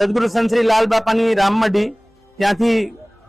સદગુરુ સંત શ્રી લાલ બાપાની રામમઢી, ત્યાંથી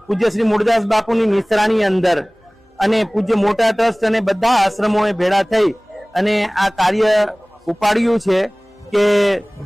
પૂજ્ય શ્રી મૂળદાસ બાપુની નિસરાણી અંદર અને પૂજ્ય મોટા ટ્રસ્ટ અને બધા આશ્રમોએ ભેળા થઈ અને આ કાર્ય ઉપાડ્યું છે કે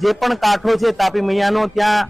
જે પણ કાંઠો છે તાપી મૈયાનો, ત્યાં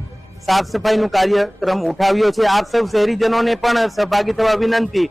સાફ સફાઈનું કાર્યક્રમ ઉઠાવ્યો છે. આપ સૌ શહેરીજનોને પણ સહભાગી થવા વિનંતી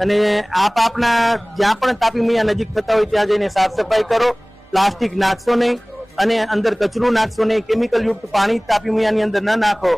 અને આપ આપના જ્યાં પણ તાપી મૈયા નજીક થતા હોય ત્યાં જઈને સાફ સફાઈ કરો. પ્લાસ્ટિક નાખશો નહીં. અને અંદર કચરું નાખશો નહીં કેમિકલ યુક્ત પાણી તાપી મૈયાની અંદર ન નાખો.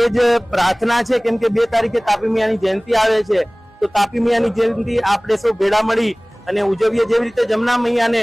એ જ પ્રાર્થના છે, કેમ કે બે તારીખે તાપી મૈયાની જયંતિ આવે છે. તો તાપી મૈયાની જયંતિ આપણે સૌ ભેળા મળી અને ઉજવીએ જેવી રીતે જમના મૈયાને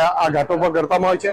આ ઘાટો પર કરતામાં આવે છે.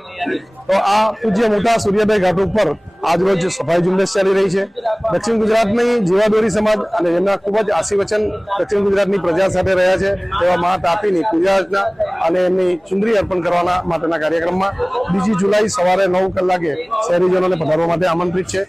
તો આ પૂજ્ય મોટા સૂર્યભાઈ ઘાટ ઉપર આજ રોજ સફાઈ ઝુંબેશ ચાલી રહી છે. દક્ષિણ ગુજરાતની જીવાદોરી સમાજ અને એમના ખૂબ જ આશીર્વચન દક્ષિણ ગુજરાતની પ્રજા સાથે રહ્યા છે, તેવા મા તાપીની પૂજા અર્ચના અને એમની ચુંદરી અર્પણ કરવાના માટેના કાર્યક્રમમાં બીજી જુલાઈ સવારે નવ કલાકે શહેરીજનોને પધારવા માટે આમંત્રિત છે.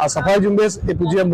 આ સફાઈ ઝુંબેશ એ પૂજ્ય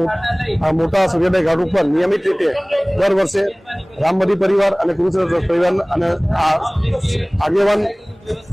મોટા સૂર્યાભાઈ ઘાટ ઉપર નિયમિત રીતે દર વર્ષે રામમદી પરિવાર અને કુરુક્ષેત્ર પરિવાર અને આ આગેવાન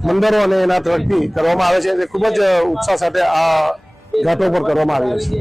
મંદિરો અને એના તરફથી કરવામાં આવે છે. તે ખૂબ જ ઉત્સાહ સાથે આ ઘાટો પર કરવામાં આવ્યો છે.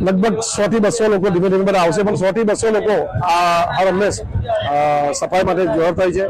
લગભગ સો થી બસો લોકો ધીમે ધીમે બધા આવશે પણ સો થી બસો લોકો આ હર હંમેશ સફાઈ માટે જોર થાય છે.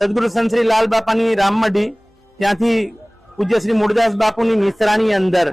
સદગુરુ સંત શ્રી લાલ બાપાની રામમઢી ત્યાંથી પૂજ્ય શ્રી મુરદાસ બાપુની નિશ્રાની અંદર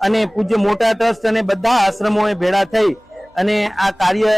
અને પૂજ્ય મોટા ટ્રસ્ટ અને બધા આશ્રમોએ ભેળા થઈ અને આ કાર્ય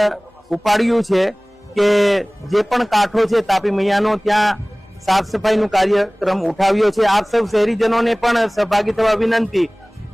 ઉપાડ્યું છે કે જે પણ કાંઠો છે તાપી મૈયાનો ત્યાં સાફ સફાઈનું કાર્યક્રમ ઉઠાવ્યો છે. આપ સૌ શહેરીજનોને પણ સહભાગી થવા વિનંતી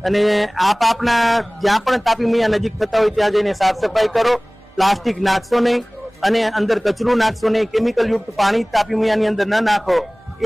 અને આપ આપના જ્યાં પણ તાપી મૈયા નજીક થતા હોય ત્યાં જઈને સાફ સફાઈ કરો. પ્લાસ્ટિક નાખશો નહીં અને અંદર કચરું નાખશો નહીં. કેમિકલ યુક્ત પાણી તાપી મૈયાની અંદર ન નાખો.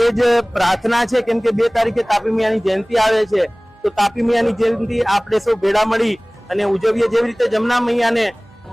એ જ પ્રાર્થના છે કેમ કે બે તારીખે તાપી મૈયાની જયંતિ આવે છે. તો તાપી મૈયાની જયંતિ આપણે સૌ ભેળા મળી અને ઉજવીએ જેવી રીતે જમના મૈયાને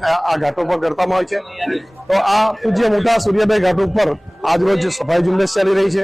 આ ઘાટો પર કરવામાં આવે છે. તો આ પૂજ્ય મોટા સૂર્યભાઈ ઘાટ ઉપર આજ રોજ સફાઈ ઝુંબેશ ચાલી રહી છે.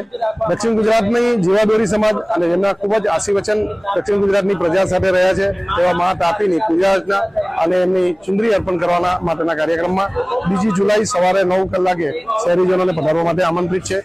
દક્ષિણ ગુજરાતની જીવાદોરી સમાજ અને એમના ખૂબ જ આશીર્વચન દક્ષિણ ગુજરાતની પ્રજા સાથે રહ્યા છે, તેવા મા તાપીની પૂજા અર્ચના અને એમની ચુંદરી અર્પણ કરવાના માટેના કાર્યક્રમમાં બીજી જુલાઈ સવારે નવ કલાકે શહેરીજનોને પધારવા માટે આમંત્રિત છે.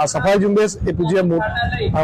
આ સફાઈ ઝુંબેશ એ પૂજ્ય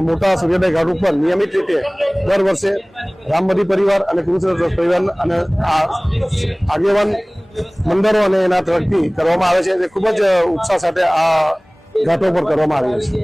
મોટા સૂર્યાભાઈ ઘાટ ઉપર નિયમિત રીતે દર વર્ષે રામમદી પરિવાર અને કુરુક્ષેત્ર પરિવાર અને આ આગેવાન મંદિરો અને એના તરફથી કરવામાં આવે છે. તે ખૂબ જ ઉત્સાહ સાથે આ ઘાટો પર કરવામાં આવ્યો છે.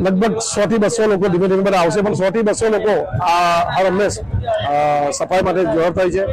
લગભગ સો થી બસો લોકો ધીમે ધીમે બધા આવશે પણ સો થી બસો લોકો આ હર હંમેશ સફાઈ માટે જોર થાય છે.